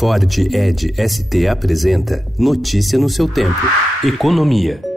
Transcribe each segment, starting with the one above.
Ford Ed ST apresenta Notícia no seu tempo. Economia.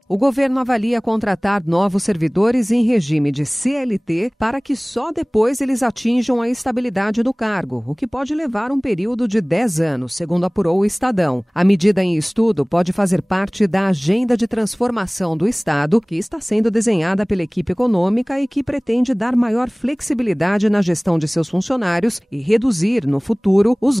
O governo avalia contratar novos servidores em regime de CLT para que só depois eles atinjam a estabilidade do cargo, o que pode levar um período de 10 anos, segundo apurou o Estadão. A medida em estudo pode fazer parte da agenda de transformação do Estado, que está sendo desenhada pela equipe econômica e que pretende dar maior flexibilidade na gestão de seus funcionários e reduzir, no futuro, os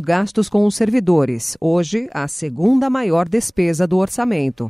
gastos com os servidores, hoje a segunda maior despesa do orçamento.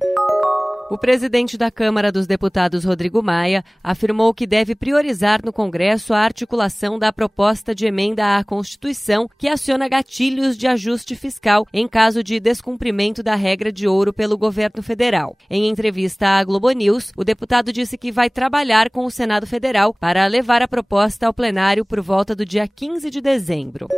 O presidente da Câmara dos Deputados, Rodrigo Maia, afirmou que deve priorizar no Congresso a articulação da proposta de emenda à Constituição que aciona gatilhos de ajuste fiscal em caso de descumprimento da regra de ouro pelo governo federal. Em entrevista à Globo News, o deputado disse que vai trabalhar com o Senado Federal para levar a proposta ao plenário por volta do dia 15 de dezembro.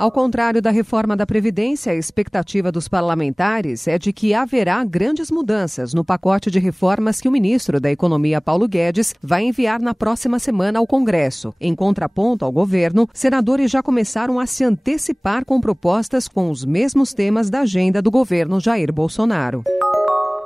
Ao contrário da reforma da Previdência, a expectativa dos parlamentares é de que haverá grandes mudanças no pacote de reformas que o ministro da Economia, Paulo Guedes, vai enviar na próxima semana ao Congresso. Em contraponto ao governo, senadores já começaram a se antecipar com propostas com os mesmos temas da agenda do governo Jair Bolsonaro.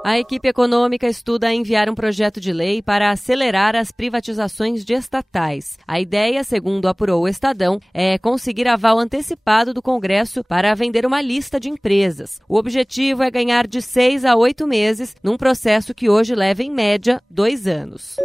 A equipe econômica estuda enviar um projeto de lei para acelerar as privatizações de estatais. A ideia, segundo apurou o Estadão, é conseguir aval antecipado do Congresso para vender uma lista de empresas. O objetivo é ganhar de seis a oito meses num processo que hoje leva, em média, dois anos.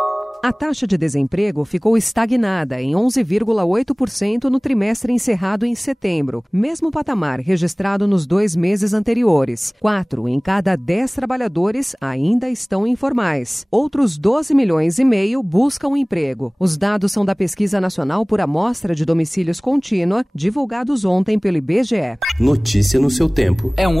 A taxa de desemprego ficou estagnada em 11,8% no trimestre encerrado em setembro, mesmo patamar registrado nos dois meses anteriores. Quatro em cada dez trabalhadores ainda estão informais. Outros 12 milhões e meio buscam emprego. Os dados são da Pesquisa Nacional por Amostra de Domicílios Contínua, divulgados ontem pelo IBGE. Notícia no seu tempo. É um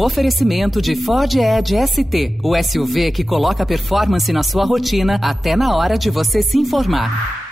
oferecimento de Ford Edge ST, o SUV que coloca performance na sua rotina até na hora de você se informar.